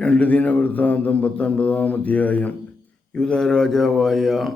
രണ്ട് ദിനവൃത്താന്തം പത്തൊൻപതാം അധ്യായം. യൂത രാജാവായ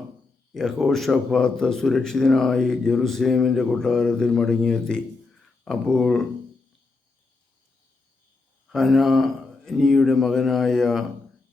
യഹോഷഫാത്ത് സുരക്ഷിതനായി ജെറുസലേമിന്റെ കൊട്ടാരത്തിൽ മടങ്ങിയെത്തി. അപ്പോൾ ഹനാനിയുടെ മകനായ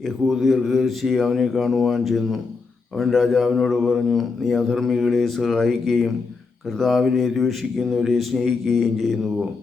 യഹൂദീർഗർശി അവനെ കാണുവാൻ ചെന്നു. അവൻ രാജാവിനോട് പറഞ്ഞു നീ അധർമ്മികളെ സഹായിക്കുകയും കർത്താവിനെ ദ്വേഷിക്കുന്നവരെ സ്നേഹിക്കുകയും ചെയ്യുന്നുവോ?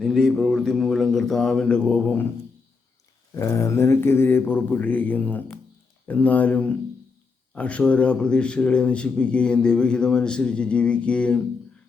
നിന്റെ ഈ പ്രവൃത്തി മൂലം കർത്താവിന്റെ കോപം നിനക്കെതിരെ പുറപ്പെട്ടിരിക്കുന്നു. എന്നാലും അക്ഷോര പ്രതീക്ഷകളെ നശിപ്പിക്കുകയും ദൈവഹിതമനുസരിച്ച് ജീവിക്കുകയും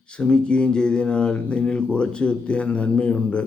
ശ്രമിക്കുകയും ചെയ്തതിനാൽ നിന്നിൽ കുറച്ച് നന്മയുണ്ട്.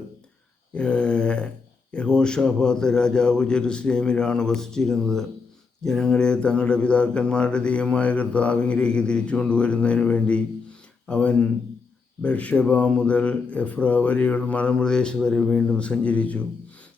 യഹോഷാഫാത്ത് രാജാവ് ജെറുസലേമിലാണ് വസിച്ചിരുന്നത്. ജനങ്ങളെ തങ്ങളുടെ പിതാക്കന്മാരുടെ ദൈവമായ കർത്താവിങ്ങിലേക്ക് തിരിച്ചു കൊണ്ടുവരുന്നതിന് വേണ്ടി അവൻ ബെർഷബ മുതൽ എഫ്ര വരെയുള്ള മലമ്പ്രദേശം വരെ വീണ്ടും സഞ്ചരിച്ചു.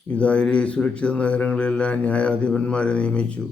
യുദായിലെ സുരക്ഷിത നഗരങ്ങളിലെല്ലാം ന്യായാധിപന്മാരെ നിയമിച്ചു.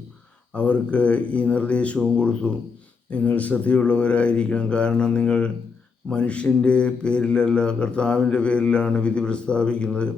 അവർക്ക് ഈ നിർദ്ദേശവും കൊടുത്തു. നിങ്ങൾ ശ്രദ്ധയുള്ളവരായിരിക്കണം. കാരണം നിങ്ങൾ മനുഷ്യന്റെ പേരിലല്ല കർത്താവിന്റെ പേരിലാണ് വിധി പ്രസ്താവിക്കുന്നത്.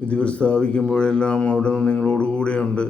വിധി പ്രസ്താവിക്കുമ്പോഴെല്ലാം അവിടെ നിന്ന് നിങ്ങളോടുകൂടെയുണ്ട്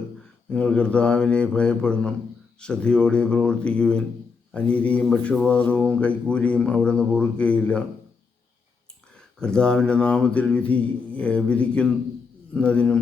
നിങ്ങൾ കർത്താവിനെ ഭയപ്പെടണം. ശ്രദ്ധയോടെ പ്രവർത്തിക്കുവിൻ. അനീതിയും പക്ഷപാതവും കൈക്കൂലിയും അവിടെ നിന്ന് പൊറുക്കുകയില്ല. കർത്താവിന്റെ നാമത്തിൽ വിധി ഏഹ് വിധിക്കുന്നതിനും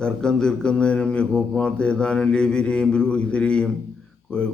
തർക്കം തീർക്കുന്നതിനും യഹോഫാത്ത് ഏതാനും ലേവ്യരെയും പുരോഹിതരെയും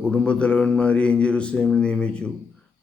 കുടുംബത്തലവന്മാരെയും ജെറുസലേമിൽ നിയമിച്ചു.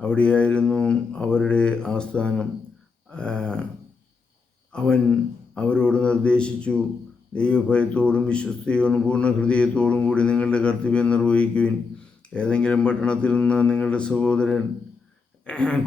അവിടെയായിരുന്നു അവരുടെ ആസ്ഥാനം. അവൻ അവരോട് നിർദ്ദേശിച്ചു ദൈവഭയത്തോടും വിശ്വസ്തയോടും പൂർണ ഹൃദയത്തോടും കൂടി നിങ്ങളുടെ കർത്തവ്യം നിർവഹിക്കുവിൻ. ഏതെങ്കിലും പട്ടണത്തിൽ നിന്ന് നിങ്ങളുടെ സഹോദരൻ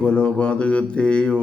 കൊലപാതകത്തെയോ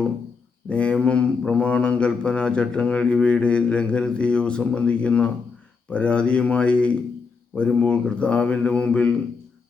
നിയമം പ്രമാണം കൽപ്പന ചട്ടങ്ങൾ ഇവയുടെ ലംഘനത്തെയോ സംബന്ധിക്കുന്ന പരാതിയുമായി വരുമ്പോൾ കർത്താവിന്റെ മുമ്പിൽ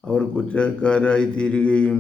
അവർ കുറ്റക്കാരായി തീരുകയും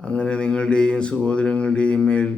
അങ്ങനെ നിങ്ങളുടെയും സഹോദരങ്ങളുടെയും മേൽ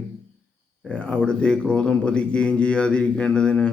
അവിടുത്തെ ക്രോധം പതിക്കുകയും ചെയ്യാതിരിക്കേണ്ടതിന്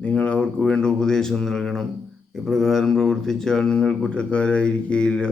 നിങ്ങൾ അവർക്ക് വേണ്ട ഉപദേശം നൽകണം. ഇപ്രകാരം പ്രവർത്തിച്ചാൽ നിങ്ങൾ കുറ്റക്കാരായിരിക്കുകയില്ല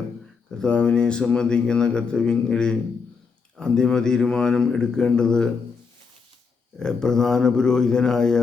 കർത്താവിനെ സംബന്ധിക്കുന്ന കർത്തവ്യങ്ങളിൽ അന്തിമ തീരുമാനം എടുക്കേണ്ടത് പ്രധാന പുരോഹിതനായ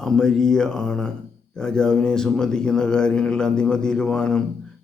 അമരിയ ആണ്. രാജാവിനെ സംബന്ധിക്കുന്ന കാര്യങ്ങളിൽ അന്തിമ തീരുമാനം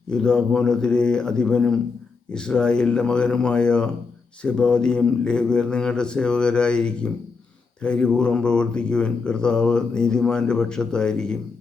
യുദ്ധാഭവനത്തിലെ അധിപനും ഇസ്രായേലിന്റെ മകനുമായ സെബാദിയും ലേവ്യർ നിങ്ങളുടെ സേവകരായിരിക്കും. ധൈര്യപൂർവം പ്രവർത്തിക്കുവാൻ കർത്താവ് നീതിമാന്റെ പക്ഷത്തായിരിക്കും.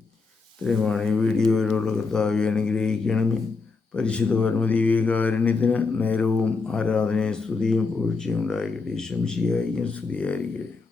ഇത്രയുമാണ് ഈ വീഡിയോയിലുള്ള കർത്താവ് അനുഗ്രഹിക്കണമേ. പരിശുദ്ധ പരമദീവികാരുണ്യത്തിന് നേരവും ആരാധനയും സ്തുതിയും പൂഴ്ചയും ഉണ്ടായിരിക്കട്ടെ. ശംശിയായിരിക്കും സ്തുതിയായിരിക്കട്ടെ.